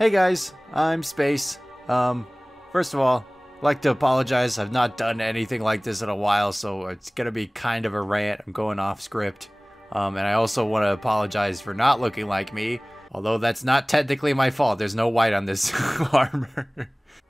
Hey guys, I'm Space. Um, first of all, I'd like to apologize. I've not done anything like this in a while, so it's gonna be kind of a rant. I'm going off script. Um, and I also want to apologize for not looking like me, although that's not technically my fault. There's no white on this armor.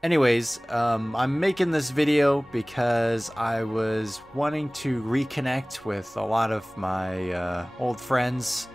Anyways, um, I'm making this video because I was wanting to reconnect with a lot of my uh, old friends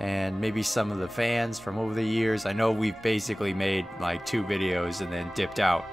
and maybe some of the fans from over the years. I know we've basically made like two videos and then dipped out,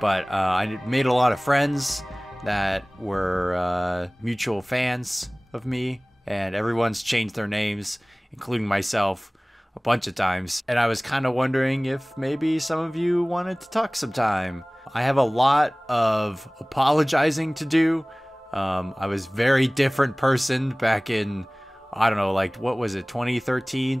but uh, I made a lot of friends that were uh, mutual fans of me, and everyone's changed their names, including myself a bunch of times. And I was kind of wondering if maybe some of you wanted to talk sometime. I have a lot of apologizing to do. Um, I was very different person back in, I don't know, like what was it, 2013,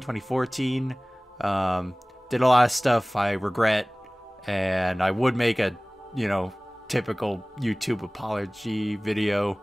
2014. Um, did a lot of stuff I regret, and I would make a, you know, typical YouTube apology video,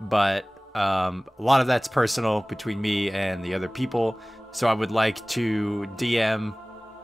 but um, a lot of that's personal between me and the other people. So I would like to DM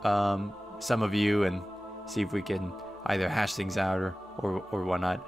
um, some of you and see if we can either hash things out or, or, or whatnot.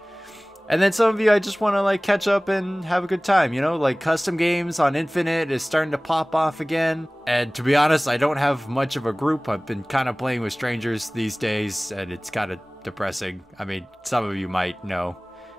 And then some of you, I just want to like catch up and have a good time, you know? Like custom games on Infinite is starting to pop off again. And to be honest, I don't have much of a group. I've been kind of playing with strangers these days and it's kind of depressing. I mean, some of you might know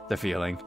the feeling.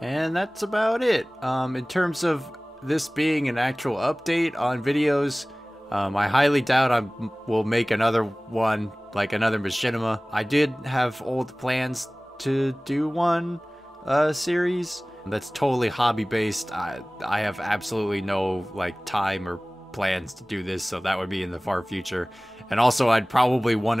And that's about it. Um, in terms of this being an actual update on videos, um, I highly doubt I will make another one, like another machinima. I did have old plans to do one uh, series that's totally hobby based. I, I have absolutely no like time or plans to do this, so that would be in the far future. And also, I'd probably want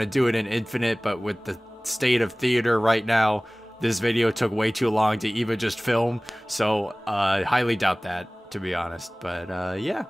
to do it in Infinite, but with the state of theater right now, this video took way too long to even just film, so uh, highly doubt that, to be honest. But uh, yeah.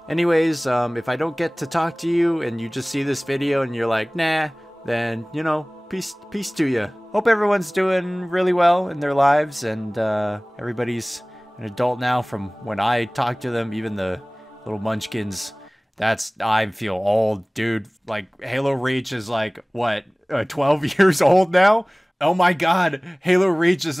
Anyways, um, if I don't get to talk to you and you just see this video and you're like, nah, then, you know, peace, peace to you. Hope everyone's doing really well in their lives and uh, everybody's an adult now from when I talked to them, even the little munchkins. That's, I feel old, dude. Like, Halo Reach is like, what, uh, 12 years old now? Oh my god, Halo Reach is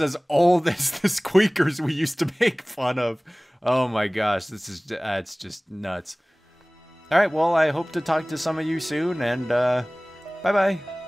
as old as the squeakers we used to make fun of. Oh my gosh, this is that's just nuts. All right, well, I hope to talk to some of you soon, and uh, bye bye.